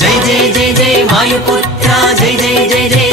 जय जय जय जय वायुपुत्रा जय जय जय जय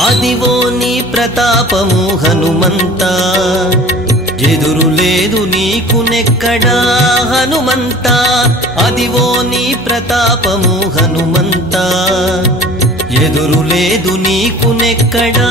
అదివో నీ ప్రతాపము హనుమంత. ఎదురు లేదు నీకు నెక్కడా హనుమంత. అదివో నీ ప్రతాపము హనుమంత. ఎదురు లేదు నీకు నెక్కడా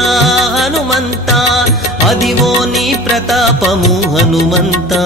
హనుమంత. అదివో నీ ప్రతాపము హనుమంతా.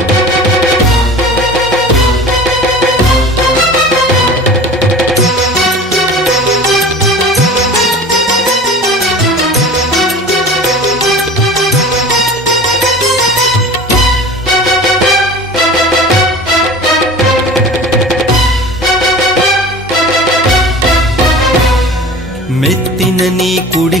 మెత్తిన నీ కుడి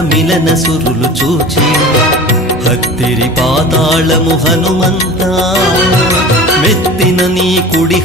మిలన సురులు చూచి హత్తిరి పాతాళము హనుమంత. మెత్తిన నీ కుడి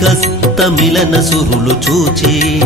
మిలన సురులు చూచి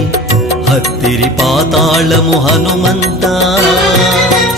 హత్తిరి పాతాళము హనుమంత.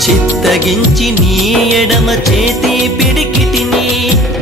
చిత్తగించి నీ ఎడమ చేతి పిడికిటిని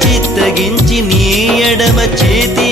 చిత్తగించి నీ ఎడమ చేతి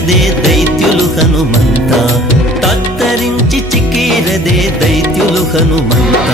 చిక్కీరదే దైత్యులు హనుమంత. తత్తరించి చిక్కీరదే దైత్యులు హనుమంత.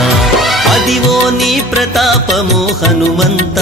అదివో నీ ప్రతాపము హనుమంత.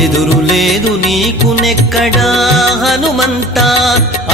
ఎదురు లేదు నీకు నెక్కడా హనుమంత.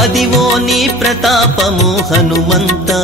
అదివో నీ ప్రతాపము హనుమంతా.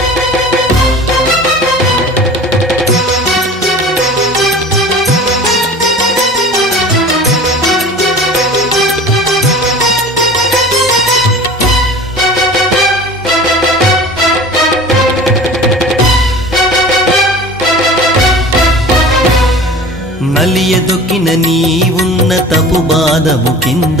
నలియదొక్కిన నీ ఉన్నతపు బాధము కింద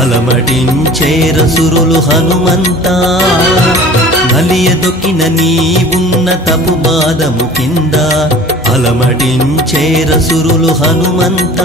అలమటించేరసురులు హనుమంత. నలియదొక్కిన నీ ఉన్నతపు బాధము కింద అలమటించేరసురులు హనుమంత.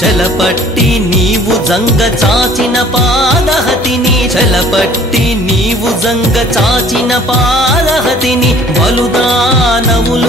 చలపట్టి నీవు జంగ చాచిన పాదహతిని చలపట్టి నీవు జంగ చాచిన పాదహతిని బలుదానవుల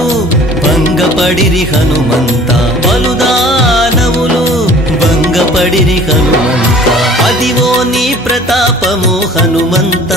భంగపడిరి హనుమంత బలుదానవులు భంగపడిరి హనుమంత. అదివో నీ ప్రతాపము హనుమంత.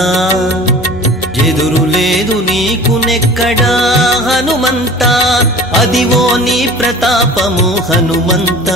ఎదురు లేదు నీకు నెక్కడా హనుమంత. అదివో నీ ప్రతాపము హనుమంత.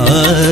ఆ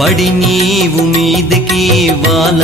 పడి నీవు మీదికి వాల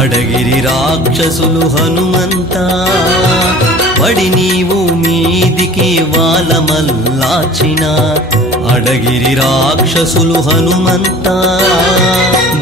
అడగిరి రాక్షసులు హనుమంత. పడి నీవు మీదికి వాల అడగిరి రాక్షసులు హనుమంత.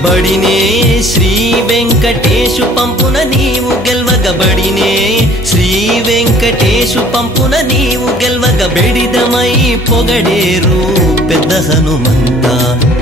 బడినే శ్రీ వెంకటేశు పంపున నీవు గెల్ బడినే శ్రీ వెంకటేశు పంపున నీవు గెల్వగ బెడిదమై పొగడేరు పెద్ద హనుమంత.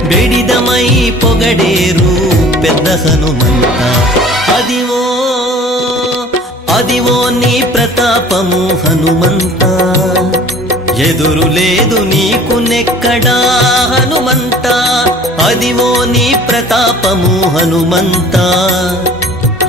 బెడిదమై పొగడేరు పెద్ద హనుమంత. అదివో అదివో నీ ప్రతాపము హనుమంత. ఎదురు లేదు నీకు నెక్కడా హనుమంత. అదివో నీ ప్రతాపము హనుమంత.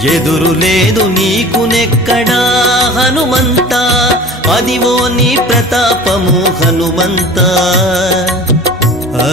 ఎదురు లేదు నీకు నెక్కడా హనుమంత. అదివో నీ ప్రతాపము హనుమంత. ఆ